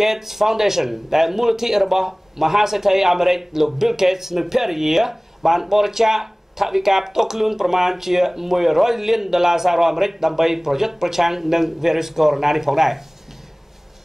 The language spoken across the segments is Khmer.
Gates Foundation ដែលមូលនិធិរបស់មហាសេដ្ឋីអាមេរិកលោក Bill Gates និងភរិយាបានបរិច្ចាគថវិកាផ្ទាល់ខ្លួនប្រមាណជា100លានដុល្លារសហរដ្ឋអាមេរិកដើម្បីប្រយុទ្ធប្រឆាំងនឹងវីរុសកូវីដ -19 នេះផងដែរ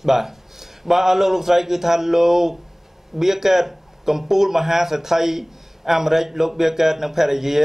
បាទបាទអរលោកលោកស្រីគឺថាលោក Bill Gates កម្ពុជាមហាសេដ្ឋីអាមេរិកលោក Bill Gates និងភរិយា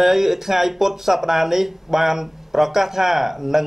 នៅថ្ងៃពុធសប្តាហ៍នេះបានប្រកាសថានឹង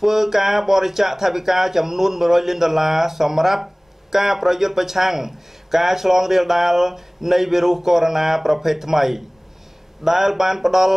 ធ្វើការបរិច្ចាគថវិកាចំនួន100លានដុល្លារសម្រាប់ការប្រយុទ្ធប្រឆាំងការឆ្លងរាលដាលនៃវីរុសកូវីដ -19 ប្រភេទថ្មី ដែលបានផ្ដល់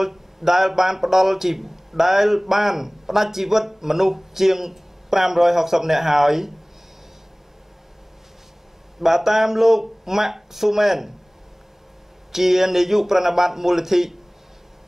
ដែលបានផ្ដល់ជីដែលបានផ្ដាច់ជីវិតមនុស្សជាង560នាក់ហើយបាទតាមលោកម៉ាក់ស៊ូមែនជានាយកប្រណិប័តមូលនិធិ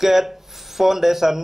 Gate Foundation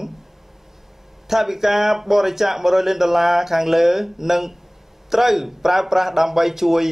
ថាវិការបរិច្ចាគ100លានដុល្លារខាងលើនឹងត្រូវប្រើប្រាស់ដើម្បីជួយ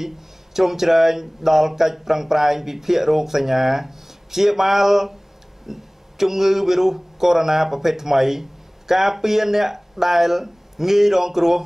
ជ្រោមជ្រែងដល់កិច្ចប្រឹងប្រែងវិភាគរោគសញ្ញាព្យាបាលជំងឺវីរុសកូវីដ -19 ប្រភេទថ្មី ការពារអ្នកដែលងាយរងគ្រោះ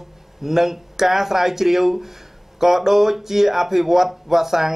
និងការស្រាវជ្រាវក៏ដូចជាអភិវឌ្ឍវ៉ាក់សាំង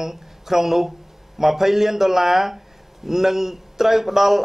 ក្នុងនោះ20លានដុល្លារនឹងត្រូវផ្ដល់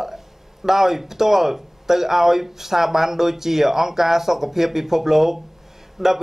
ដោយផ្ទាល់ ទៅឲ្យស្ថាប័នដូចជា អង្គការសុខភាពពិភពលោក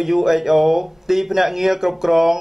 WHO ទីភ្នាក់ងារគ្រប់គ្រង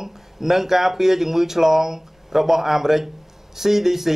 និងការពារជំងឺឆ្លង របស់អាមេរិក CDC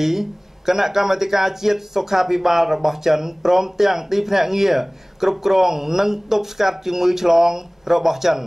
គណៈកម្មាធិការជាតិសុខាភិបាលរបស់ចិនព្រមទាំងទីភ្នាក់ងារគ្រប់គ្រង និងទប់ស្កាត់ជំងឺឆ្លងរបស់ចិន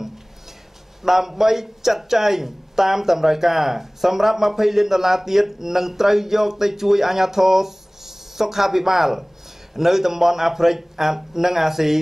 ដើម្បីចាត់ចែងតាមតម្រូវការ សម្រាប់20លានដុល្លារទៀតនឹងត្រូវយកទៅជួយអាជ្ញាធរសុខាភិបាល នៅតំបន់អាហ្វ្រិកនិងអាស៊ី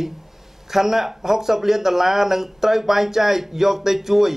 ខណៈ60លានដុល្លារនឹងត្រូវបែងចែកយកទៅជួយ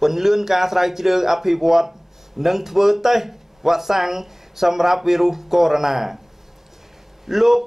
ពន្លឿនការស្រាវជ្រាវអភិវឌ្ឍនិងធ្វើតេស្តវ៉ាក់សាំងសម្រាប់វីរុសកូវីដ -19 លោក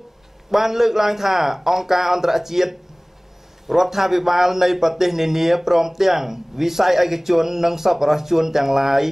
បានលើកឡើងថាអង្គការអន្តរជាតិរដ្ឋាភិបាលនៃប្រទេសនានាព្រមទាំងវិស័យឯកជននិងសប្បុរសជនទាំងឡាយ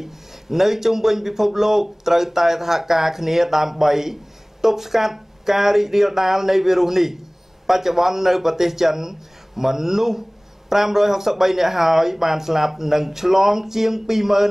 នៅជុំវិញពិភពលោកត្រូវតែសហការគ្នាដើម្បីទប់ស្កាត់ ការរីករាលដាលនៃវីរុសនេះបច្ចុប្បន្ននៅប្រទេសចិនមនុស្ស563នាក់ហើយបានស្លាប់និងឆ្លងជាង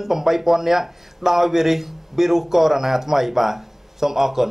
28000នាក់ដោយវីរុសវីរុសកូវីដ -19 ថ្មីបាទសូមអរគុណ